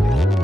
you